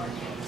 market.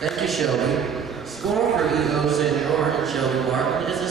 Thank you, Shelby. Score for Senior and Shelby Martin is a